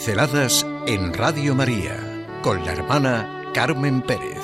Pinceladas en Radio María con la hermana Carmen Pérez.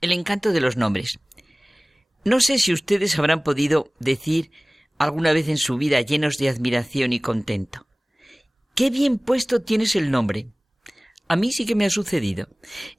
El encanto de los nombres. No sé si ustedes habrán podido decir alguna vez en su vida llenos de admiración y contento. Qué bien puesto tienes el nombre. A mí sí que me ha sucedido.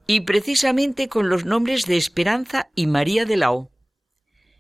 Y precisamente con los nombres de Esperanza y María de la O.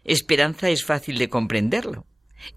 Esperanza es fácil de comprenderlo.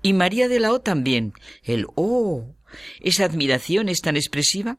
Y María de la O también. El O. Esa admiración es tan expresiva.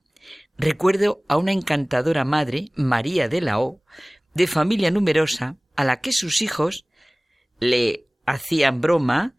Recuerdo a una encantadora madre, María de la O, de familia numerosa, a la que sus hijos le hacían broma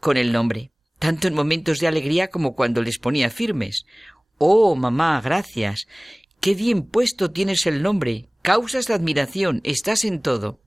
con el nombre tanto en momentos de alegría como cuando les ponía firmes. Oh, mamá, gracias. Qué bien puesto tienes el nombre. Causas de admiración. Estás en todo.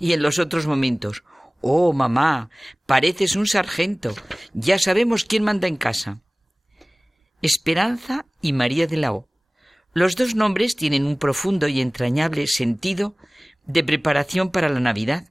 Y en los otros momentos. Oh, mamá, pareces un sargento. Ya sabemos quién manda en casa. Esperanza y María de la O. Los dos nombres tienen un profundo y entrañable sentido de preparación para la Navidad.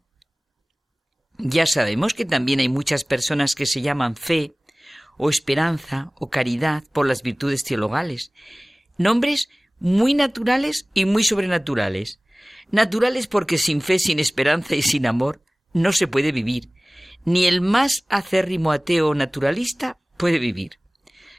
Ya sabemos que también hay muchas personas que se llaman fe, o esperanza, o caridad por las virtudes teologales. Nombres muy naturales y muy sobrenaturales. Naturales porque sin fe, sin esperanza y sin amor no se puede vivir. Ni el más acérrimo ateo naturalista puede vivir.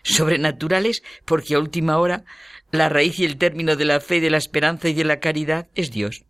Sobrenaturales porque a última hora la raíz y el término de la fe, de la esperanza y de la caridad es Dios.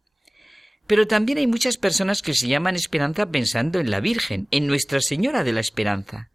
Pero también hay muchas personas que se llaman esperanza pensando en la Virgen, en Nuestra Señora de la Esperanza.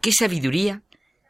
Qué sabiduría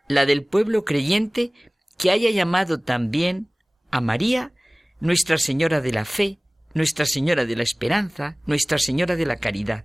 la del pueblo creyente que haya llamado también a María Nuestra Señora de la Fe, Nuestra Señora de la Esperanza, Nuestra Señora de la Caridad.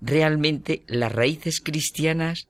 Realmente las raíces cristianas,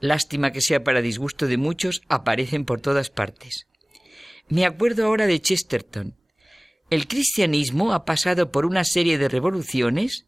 lástima que sea para disgusto de muchos, aparecen por todas partes. Me acuerdo ahora de Chesterton, el cristianismo ha pasado por una serie de revoluciones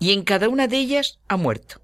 y en cada una de ellas ha muerto.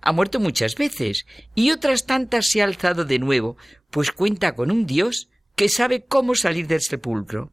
Ha muerto muchas veces y otras tantas se ha alzado de nuevo, pues cuenta con un Dios que sabe cómo salir del sepulcro.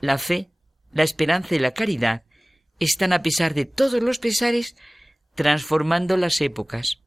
La fe, la esperanza y la caridad están a pesar de todos los pesares transformando las épocas.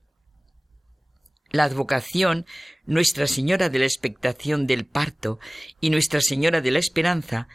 La advocación, Nuestra Señora de la expectación del parto y Nuestra Señora de la esperanza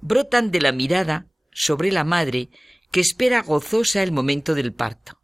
brotan de la mirada sobre la madre que espera gozosa el momento del parto.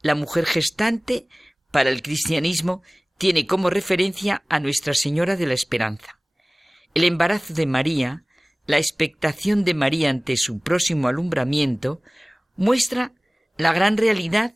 La mujer gestante, para el cristianismo, tiene como referencia a Nuestra Señora de la Esperanza. El embarazo de María, la expectación de María ante su próximo alumbramiento, muestra la gran realidad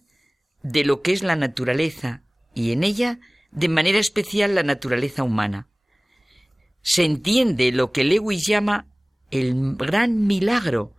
de lo que es la naturaleza y en ella, de manera especial, la naturaleza humana. Se entiende lo que Lewis llama el gran milagro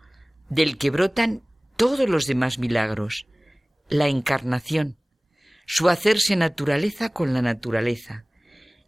del que brotan todos los demás milagros, la encarnación, su hacerse naturaleza con la naturaleza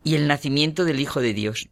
y el nacimiento del Hijo de Dios.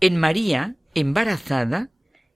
En María, embarazada,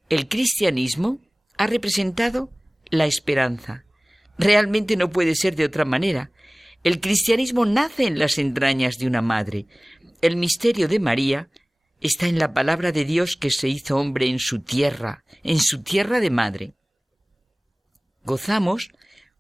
el cristianismo ha representado la esperanza. Realmente no puede ser de otra manera. El cristianismo nace en las entrañas de una madre. El misterio de María está en la palabra de Dios que se hizo hombre en su tierra, en su tierra de madre. Gozamos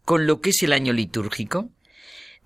con lo que es el año litúrgico,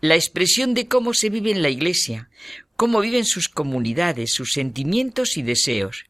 la expresión de cómo se vive en la Iglesia, cómo viven sus comunidades, sus sentimientos y deseos.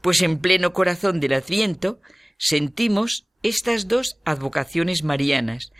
Pues en pleno corazón del Adviento sentimos estas dos advocaciones marianas,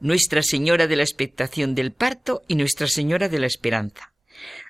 Nuestra Señora de la expectación del parto y Nuestra Señora de la esperanza.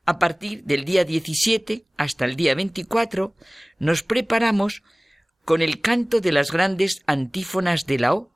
A partir del día 17 hasta el día 24 nos preparamos con el canto de las grandes antífonas de la O,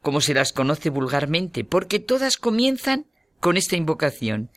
como se las conoce vulgarmente, porque todas comienzan con esta invocación.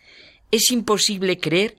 Es imposible creer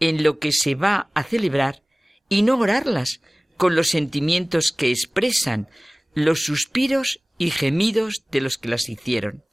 en lo que se va a celebrar y no orarlas con los sentimientos que expresan los suspiros y gemidos de los que las hicieron.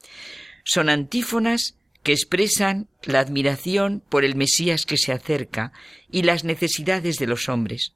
Son antífonas que expresan la admiración por el Mesías que se acerca y las necesidades de los hombres.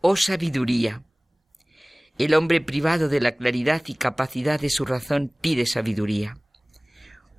Oh sabiduría. El hombre privado de la claridad y capacidad de su razón pide sabiduría.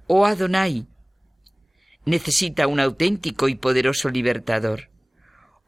Oh Adonai. necesita un auténtico y poderoso libertador.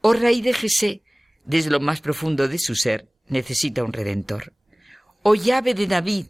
O Rey de Jesé, desde lo más profundo de su ser, necesita un redentor. O llave de David,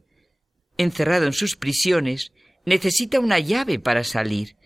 encerrado en sus prisiones, necesita una llave para salir.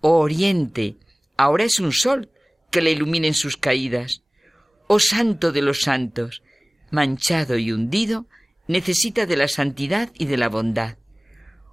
O Oriente, ahora es un sol que le ilumine en sus caídas. O Santo de los santos, manchado y hundido, necesita de la santidad y de la bondad.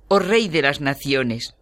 Oh Rey de las naciones,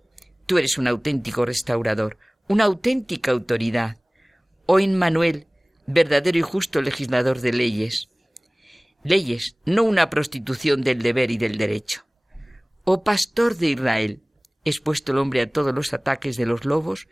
tú eres un auténtico restaurador, una auténtica autoridad. Oh Inmanuel, verdadero y justo legislador de leyes. Leyes, no una prostitución del deber y del derecho. Oh pastor de Israel, expuesto el hombre a todos los ataques de los lobos,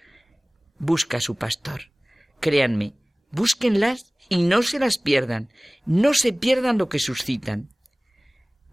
busca a su pastor. Créanme, búsquenlas y no se las pierdan, no se pierdan lo que suscitan.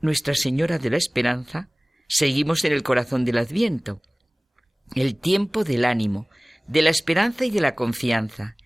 Nuestra Señora de la Esperanza, seguimos en el corazón del Adviento, el tiempo del ánimo, de la esperanza y de la confianza.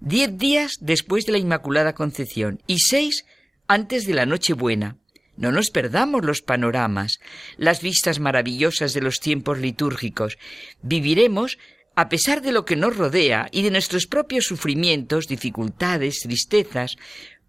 Diez días después de la Inmaculada Concepción y seis antes de la Nochebuena. No nos perdamos los panoramas, las vistas maravillosas de los tiempos litúrgicos. Viviremos a pesar de lo que nos rodea y de nuestros propios sufrimientos, dificultades, tristezas,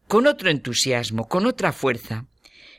con otro entusiasmo, con otra fuerza.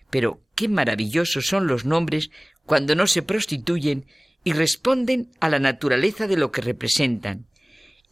Pero qué maravillosos son los nombres cuando no se prostituyen y responden a la naturaleza de lo que representan.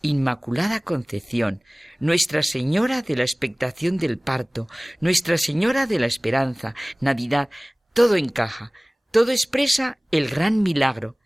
Inmaculada Concepción, Nuestra Señora de la expectación del parto, Nuestra Señora de la esperanza, Navidad, todo encaja, todo expresa el gran milagro,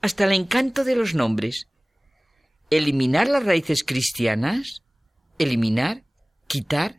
hasta el encanto de los nombres. ¿Eliminar las raíces cristianas? ¿Eliminar? ¿Quitar?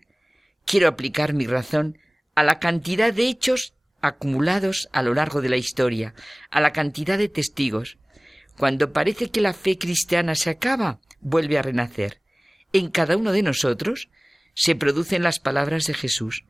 Quiero aplicar mi razón a la cantidad de hechos acumulados a lo largo de la historia, a la cantidad de testigos. Cuando parece que la fe cristiana se acaba, vuelve a renacer. En cada uno de nosotros se producen las palabras de Jesús.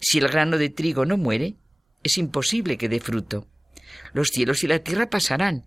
Si el grano de trigo no muere, es imposible que dé fruto. Los cielos y la tierra pasarán,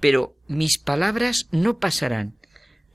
pero mis palabras no pasarán.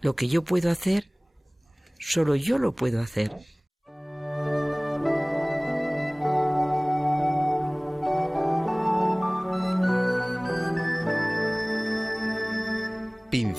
Lo que yo puedo hacer, solo yo lo puedo hacer.